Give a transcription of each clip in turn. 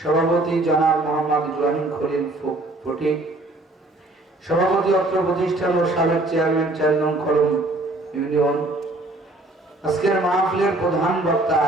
সভাপতি জনাব মোহাম্মদ ইব্রাহিম খলিল ফটিক সভাপতি অত্র প্রতিষ্ঠান ও সাবেক চেয়ারম্যান চার নং কলম ইউনিয়ন। আজকের মাহফিলের প্রধান বক্তা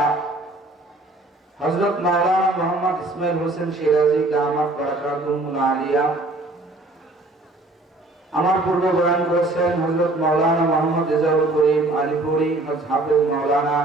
হজরত মাওলানা মোহাম্মদ ইসমাইল হোসেন সিরাজি দামাত বারাকাতুল আলিয়া। আমার পূর্ব বয়ান করেছেন হজরত মাওলানা মোহাম্মদ রেজাউল করিম আলিপুরি হাফেজ মাওলানা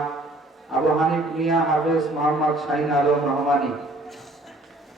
আবু হানিফ মিয়া, হাফেজ মোহাম্মদ শাহিন আলম রহমানী।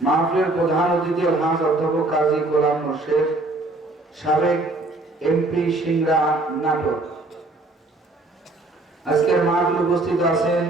মাহফিলের প্রধান অতিথি হাজ অধ্যাপক কাজী গোলাম মোর্শেদ, সাবেক এমপি সিংরা নাটক। আজকের মাহফিল উপস্থিত আছেন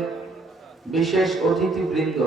বিশেষ অতিথি বৃন্দ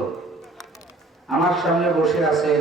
আমার সামনে বসে আছেন